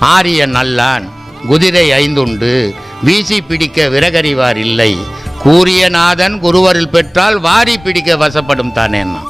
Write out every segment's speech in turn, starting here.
ஆரிய நல்லான் குதிரை ஐந்துண்டு வீசி பிடிக்க விறகறிவார் இல்லை. கூறிய நாதன் குருவரில் பெற்றால் வாரி பிடிக்க வசப்படும் தானேன்னா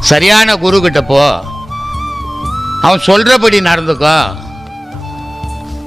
சரியான குரு கிட்ட போ. அவன் சொல்றபடி நடந்துக்கோ.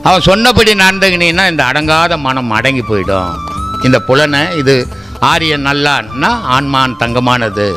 அவன் சொன்னபடி நடந்துக்கினீன்னா இந்த அடங்காத மனம் அடங்கி போயிடும். இந்த புலனை இது ஆரியன் நல்லான்னா ஆன்மான் தங்கமானது.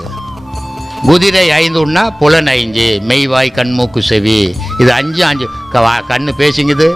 குதிரை ஐந்துன்னா புலன் ஐந்து மெய்வாய் கண்மூக்கு செவி. இது அஞ்சு அஞ்சு. க- வா- கண்ணு பேசுங்குது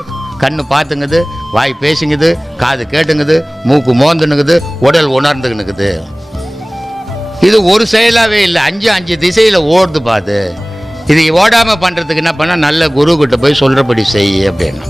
கண்ணு பார்த்துங்குது வாய் பேசுங்குது காது கேட்டுங்குது மூக்கு மோந்துனுக்குது உடல் உணர்ந்துக்குனுக்குது இது ஒரு செயலாகவே இல்லை அஞ்சு அஞ்சு திசையில் ஓடுது பாது இது ஓடாமல் பண்ணுறதுக்கு என்ன பண்ணால் நல்ல குரு கிட்ட போய் சொல்கிறபடி செய் அப்படின்னு.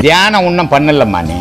தியானம் ஒன்றும் பண்ணலம்மா நீ.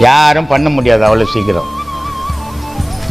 யாரும் பண்ண முடியாது அவ்வளோ சீக்கிரம்.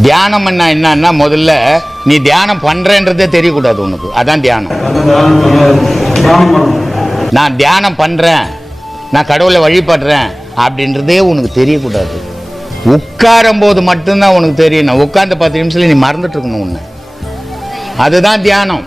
தியானம் என்ன என்னன்னா முதல்ல நீ தியானம் பண்ணுறன்றதே தெரியக்கூடாது உனக்கு. அதான் தியானம். நான் தியானம் பண்ணுறேன் நான் கடவுளை வழிபடுறேன் அப்படின்றதே உனக்கு தெரியக்கூடாது. உட்காரும் போது மட்டும்தான் உனக்கு தெரியணும். உட்கார்ந்து பத்து நிமிஷத்தில் நீ மறந்துட்டு இருக்கணும் உன்னை. அதுதான் தியானம்.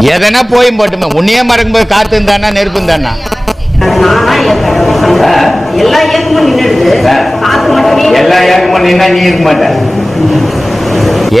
எதனா போயும் போட்டுமே. உன்னையே மறக்கும்போது காத்து இருந்தானா நெருப்பு இருந்தானா எல்லா இயக்கமும் நின்றுடுது காத்து மட்டுமே எல்லா ஏக்கமும் நின்னா நீ இருக்க மாட்ட.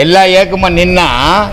எல்லா ஏக்கமும் நின்னா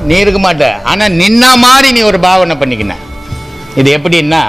நீ இருக்க மாட்ட. ஆனா நின்னா மாதிரி நீ ஒரு பாவனை பண்ணிக்கின. இது எப்படின்னா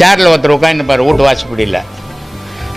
சேர்ல ஒருத்தர் உட்காந்து பாரு வீட்டு வாசப்படியில்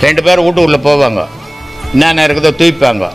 ரெண்டு பேரும் வீட்டு உள்ள போவாங்க. என்னென்ன இருக்குதோ தூய்ப்பாங்க.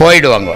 போயிடுவாங்க.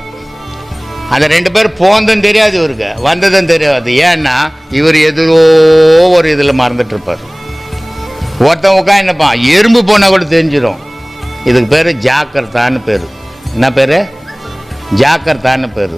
அந்த ரெண்டு பேர் போனதும் தெரியாது இவருக்கு வந்ததும் தெரியாது. ஏன்னா இவர் எதிரோ ஒரு இதில் மறந்துட்டு இருப்பார். ஒருத்தன் உட்காந்துப்பான் எறும்பு போனால் கூட தெரிஞ்சிடும் இதுக்கு பேர் ஜாக்கிரதான்னு பேர். என்ன பேர்? ஜாக்கிரதான்னு பேர்.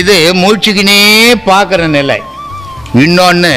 இது மூச்சுக்குனே பார்க்குற நிலை. இன்னொன்று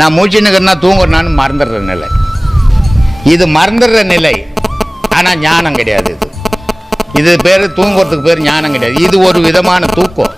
நான் மூச்சுன்னுக்கிறேன்னா தூங்குறேனான்னு மறந்துடுற நிலை. இது மறந்துடுற நிலை. ஆனால் ஞானம் கிடையாது இது. இது பேர் தூங்குறதுக்கு பேர் ஞானம் கிடையாது. இது ஒரு விதமான தூக்கம்.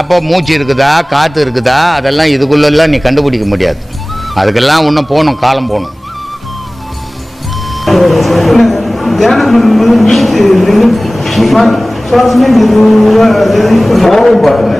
அப்போ மூச்சு இருக்குதா காற்று இருக்குதா? அதெல்லாம் இதுக்குள்ளெல்லாம் நீ கண்டுபிடிக்க முடியாது. அதுக்கெல்லாம் இன்னும் போகணும் காலம் போகணும்.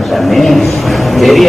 சாமி. தெரிய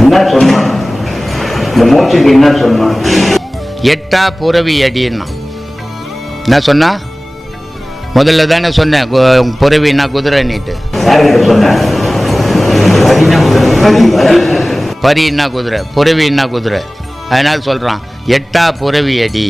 என்ன சொன்னான் இந்த மூச்சுக்கு என்ன சொன்னான் எட்டா புறவி அடின்னா. என்ன சொன்னா? முதல்ல தானே சொன்னேன் புறவின்னா குதிரை நீட்டு. யார்கிட்ட சொன்னேன்? பரின்னா குதிரை? புறவின்னா குதிரை? அதனால் சொல்கிறான் எட்டா புறவி அடி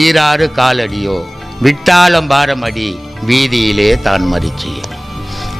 ஈராறு காலடியோ விட்டாலம் பாரம் அடி வீதியிலே தான் மறிச்சி.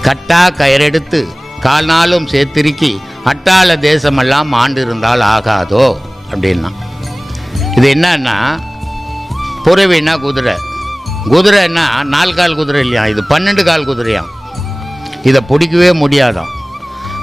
கட்டா கயரெடுத்து கால் நாளும் சேர்த்திருக்கி அட்டாள தேசமெல்லாம் ஆண்டு இருந்தால் ஆகாதோ? அப்படின்னா. இது என்னன்னா புறவின்னா குதிரை? குதிரைன்னா நாலு கால் குதிரை இல்லையா? இது பன்னெண்டு கால் குதிரையாம் இதை பிடிக்கவே முடியாதான்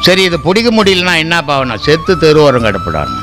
சரி இதை பிடிக்க முடியலன்னா என்ன பாவனா? செத்து தெருவோரம் கிடப்படான்னு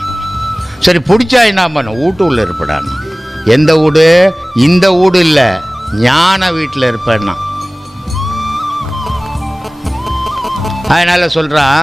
சரி பிடிச்சா என்ன பண்ணும் வீட்டு உள்ள இருப்படான்னு எந்த வீடு? இந்த வீடு இல்லை. ஞான வீட்டில் இருப்பேன்னா. அதனால் சொல்கிறான்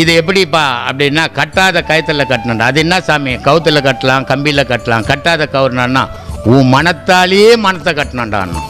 இது எப்படிப்பா அப்படின்னா கட்டாத கயத்தில் கட்டணும்டா. அது என்ன சாமி? கவுத்தில் கட்டலாம் கம்பியில் கட்டலாம். கட்டாத கவுர்னா உன் மனத்தாலேயே மனத்தை கட்டணும்டான்னு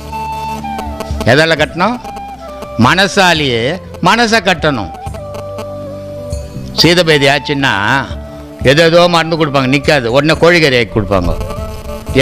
எதால் கட்டணும்? மனசாலேயே மனசை கட்டணும். சீதபேதி ஆச்சுன்னா எதோ மருந்து கொடுப்பாங்க நிற்காது உடனே கோழிக்கறி ஆக்கி கொடுப்பாங்க.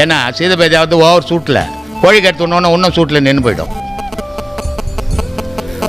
ஏன்னா சீதபேதியாவது ஓவர் சூட்டில் கோழிக்கறி துண்ணோன்னு இன்னும் சூட்டில் நின்று போயிடும்.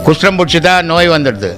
குஷ்டம் பிடிச்சி தான் நோய் வந்துடுது.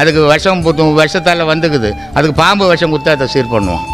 அதுக்கு விஷம் விஷத்தால் வந்துக்குது. அதுக்கு பாம்பு விஷம் குத்து அதை சீர் பண்ணுவோம்.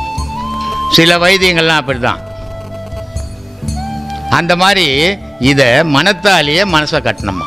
சில வைத்தியங்கள்லாம் அப்படி தான் அந்த மாதிரி இதை மனத்தாலேயே மனசை கட்டணுமா?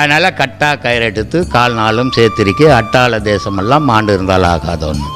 அதனால் கட்டா கயிறெடுத்து கால் நாளும் சேர்த்திருக்கி அட்டாள தேசமெல்லாம் மாண்டு இருந்தால் ஆகாதோன்னு.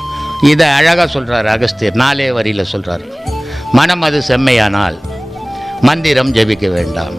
இதை அழகாக சொல்கிறார் அகஸ்தியர் நாலே வரியில் சொல்கிறார் மனம் அது செம்மையானால் மந்திரம் ஜெபிக்க வேண்டாம்.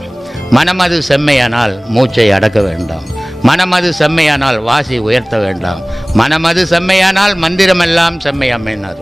மனம் அது செம்மையானால் மூச்சை அடக்க வேண்டாம். மனம் அது செம்மையானால் வாசி உயர்த்த வேண்டாம். மனம் அது செம்மையானால் மந்திரமெல்லாம் செம்மையாமைனார்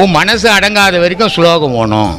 உன் மனசு அடங்காத வரைக்கும் ஸ்லோகம் ஓணும்.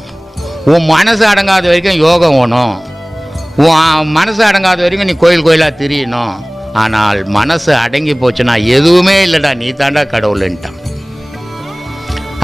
உன் மனசு அடங்காத வரைக்கும் யோகம் ஓணும். உன் மனசு அடங்காத வரைக்கும் நீ கோயில் கோயிலாக திரியணும். ஆனால் மனசு அடங்கி போச்சுன்னா எதுவுமே இல்லைடா நீ தாண்டா கடவுளுன்ட்டான்.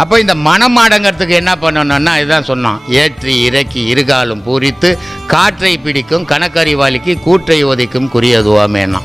அப்போ இந்த மனம் அடங்கிறதுக்கு என்ன பண்ணணும்னா இதுதான் சொன்னான். ஏற்றி இறக்கி இருகாலும் பூரித்து காற்றை பிடிக்கும் கணக்கறிவாளிக்கு கூற்றை உதைக்கும் குறியதுவாமேனா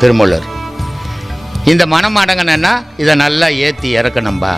திருமூலர். இந்த மனம் அடங்கினா இதை நல்லா ஏற்றி இறக்கணும்பா.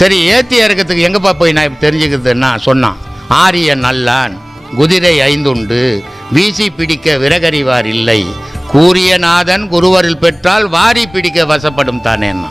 சரி ஏற்றி இறக்கிறதுக்கு எங்கப்பா போய் நான் தெரிஞ்சுக்கிறதுன்னா சொன்னான். ஆரிய நல்லான். குதிரை ஐந்துண்டு. வீசி பிடிக்க விறகறிவார் இல்லை. கூறிய நாதன் குருவரில் பெற்றால் வாரி பிடிக்க வசப்படும் தானேன்னா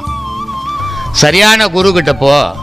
சரியான குரு கிட்ட போ.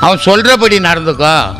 அவன் சொல்றபடி நடந்துக்கோ.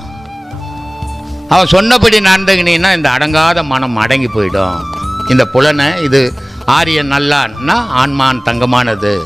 அவன் சொன்னபடி நடந்துக்கினீன்னா இந்த அடங்காத மனம் அடங்கி போயிடும். இந்த புலனை இது ஆரியன் நல்லான்னா ஆன்மான் தங்கமானது.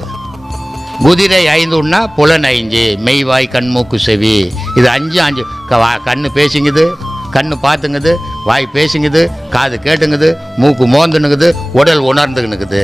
குதிரை ஐந்துன்னா புலன் ஐந்து. மெய்வாய் கண்மூக்கு செவி. இது அஞ்சு அஞ்சு. க- வா- கண்ணு பேசிங்குது. கண்ணு பார்த்துங்குது வாய் பேசுங்குது காது கேட்டுங்குது மூக்கு மோந்துனுக்குது உடல் உணர்ந்துக்குனுக்குது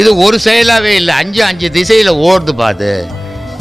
இது ஒரு செயலாகவே இல்லை அஞ்சு அஞ்சு திசையில் ஓடுது பாது.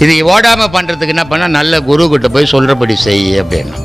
இது ஓடாமல் பண்ணுறதுக்கு என்ன பண்ணால் நல்ல குரு கிட்ட போய் சொல்கிறபடி செய் அப்படின்னு.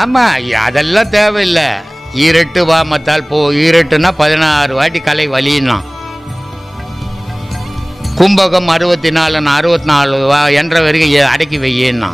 ஆமாம் அதெல்லாம் தேவையில்லை. ஈரட்டு வாமத்தால் போ ஈரட்டுனா பதினாறு வாட்டி கலை வலின்னா. கும்பகம் அறுபத்தி நாலுண்ணா அறுபத்தி நாலு வா என்ற வரைக்கும் ஏ- அடக்கி வையின்னா.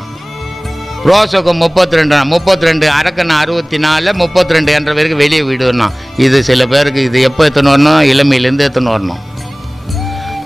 ரோசகம் முப்பத்தி ரெண்டு முப்பத்தி ரெண்டு அரக்கண்ணா அறுபத்தி நாலு முப்பத்தி ரெண்டு என்ற வரைக்கும் வெளியே விடுனா இது சில பேருக்கு இது எப்போ எத்தனை வரணும்? இளமையிலேருந்து எத்தனை வரணும்?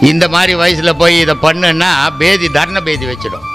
இந்த மாதிரி வயசில் போய் இதை பண்ணுன்னா பேதி தர்ண பேதி வச்சிடும்.